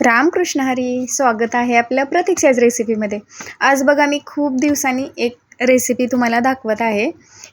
रामकृष्ण हरी स्वागत आहे आपल्या प्रतीक्षाच रेसिपीमध्ये आज बघा मी खूप दिवसांनी एक रेसिपी तुम्हाला दाखवत आहे.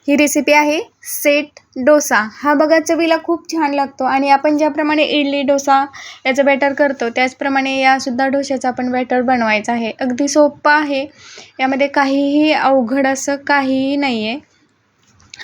ही रेसिपी आहे सेट डोसा. हा बघा चवीला खूप छान लागतो आणि आपण ज्याप्रमाणे इडली डोसा याचं बॅटर करतो त्याचप्रमाणे यासुद्धा डोशाचा आपण बॅटर बनवायचा आहे. अगदी सोपं आहे. यामध्ये काहीही अवघड असं काहीही नाही आहे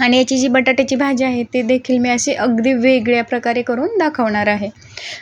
आणि याची जी बटाट्याची भाजी आहे ते देखील मी अशी अगदी वेगळ्या प्रकारे करून दाखवणार आहे.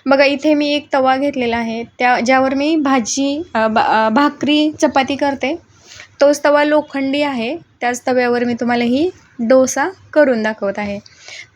बघा इथे मी एक तवा घेतलेला आहे. त्या ज्यावर मी भाजी बा भाकरी चपाती करते. तोच तवा लोखंडी आहे. त्याच तव्यावर मी तुम्हाला ही डोसा करून दाखवत आहे.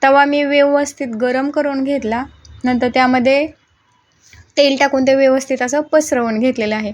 तवा मी व्यवस्थित गरम करून घेतला. नंतर त्यामध्ये तेल टाकून ते व्यवस्थित असं पसरवून घेतलेलं आहे.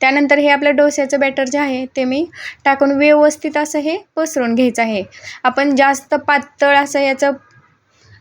त्यानंतर हे आपलं डोस्याचं बॅटर जे आहे ते मी टाकून व्यवस्थित असं हे पसरवून घ्यायचं आहे. आपण जास्त पातळ असं याचं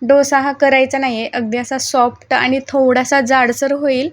डोसा हा करायचा नाही आहे अगदी असा सॉफ्ट आणि थोडासा जाडसर होईल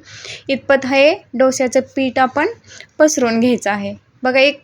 इतपत हे डोस्याचं पीठ आपण पसरून घ्यायचं आहे. बघा एक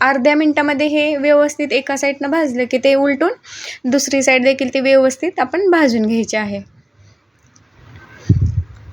अर्ध्या मिनटामध्ये हे व्यवस्थित एका साईडनं भाजलं की ते उलटून दुसरी साईड देखील ते व्यवस्थित आपण भाजून घ्यायचे आहे.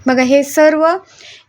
बघा हे सर्व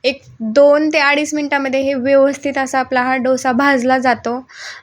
एक दोन ते अडीच मिनटामध्ये हे व्यवस्थित असा आपला हा डोसा भाजला जातो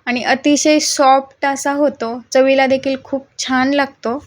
आणि अतिशय सॉफ्ट असा होतो. चवीला देखील खूप छान लागतो.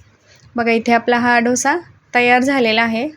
बघा इथे आपला हा डोसा तयार झालेला आहे.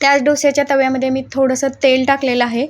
त्याच डोस्याच्या तव्यामध्ये मी थोडंसं तेल टाकलेलं आहे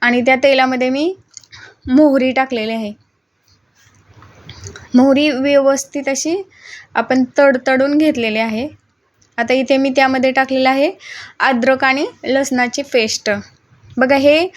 आणि त्या तेलामध्ये मी मोहरी टाकलेली आहे. मोहरी व्यवस्थित अशी आपण तडतडून घेतलेली आहे. आता इथे मी त्यामध्ये टाकलेलं आहे अद्रक आणि लसणाची पेस्ट. बघा हे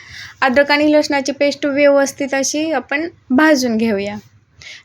अद्रक आणि लसणाची पेस्ट व्यवस्थित अशी आपण भाजून घेऊया.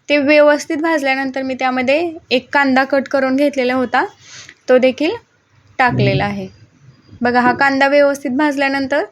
ते व्यवस्थित भाजल्यानंतर मी त्यामध्ये एक कांदा कट करून घेतलेला होता तो देखील टाकलेला आहे. बघा हा कांदा व्यवस्थित भाजल्यानंतर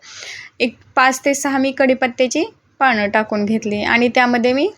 एक पाच ते सहा मी कढीपत्त्याची पानं टाकून घेतली आणि त्यामध्ये मी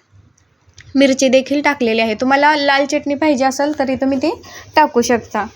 मिरची देखील टाकलेली आहे. तुम्हाला लाल चटणी पाहिजे असेल तरी तुम्ही ते टाकू शकता.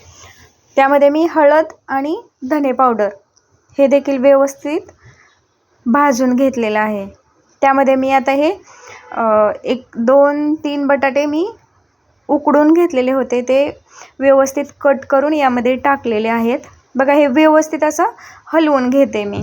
त्यामध्ये मी हळद आणि धने पावडर हे देखील व्यवस्थित भाजून घेतलेलं आहे. त्यामध्ये मी आता हे एक दोन तीन बटाटे मी उकडून घेतलेले होते. ते व्यवस्थित कट करून यामध्ये टाकलेले आहेत. बघा हे व्यवस्थित असं हलवून घेते मी.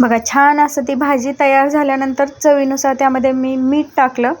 बघा छान असं ती भाजी तयार झाल्यानंतर चवीनुसार त्यामध्ये मी मीठ टाकलं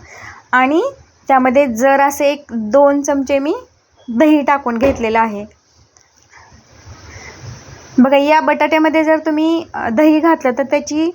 आणि त्यामध्ये जरासे एक दोन चमचे मी दही टाकून घेतलेलं आहे. बघा या बटाट्यामध्ये जर तुम्ही दही घातलं तर त्याची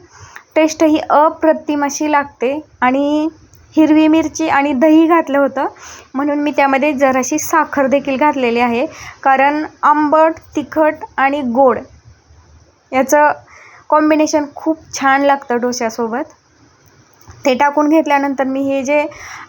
टेस्ट ही अप्रतिम अशी लागते आणि हिरवी मिरची आणि दही घातलं होतं म्हणून मी त्यामध्ये जराशी साखर देखील घातलेली आहे. कारण आंबट तिखट आणि गोड याचं कॉम्बिनेशन खूप छान लागतं डोश्यासोबत. ते टाकून घेतल्यानंतर मी हे जे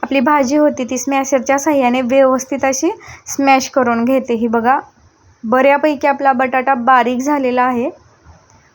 आपली भाजी होती ती स्मॅशरच्या साह्याने व्यवस्थित अशी स्मॅश करून घेते. ही बघा बऱ्यापैकी आपला बटाटा बारीक झालेला आहे.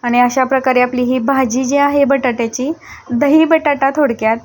आणि अशा प्रकारे आपली ही भाजी जी आहे बटाट्याची दही बटाटा थोडक्यात.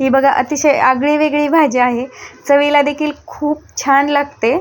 ही बघा अतिशय आगळी वेगळी भाजी आहे. चवीला देखील खूप छान लागते.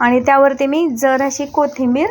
आणि त्यावरती मी जराशी कोथिंबीर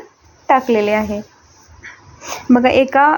टाकलेली आहे. बघा एका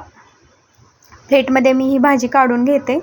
प्लेटमध्ये मी ही भाजी काढून घेते.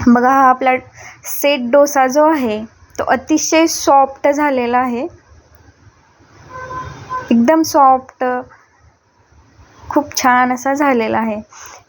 बघा हा आपला सेट डोसा जो आहे तो अतिशय सॉफ्ट झालेला आहे. एकदम सॉफ्ट खूप छान असा झालेला आहे.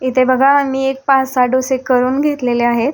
इथे बघा मी एक पाच सहा डोसे करून घेतलेले आहेत.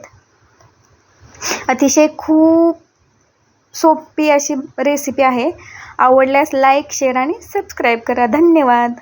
अतिशय खूप सोपी अशी रेसिपी आहे. आवडल्यास लाईक शेअर आणि सबस्क्राईब करा. धन्यवाद!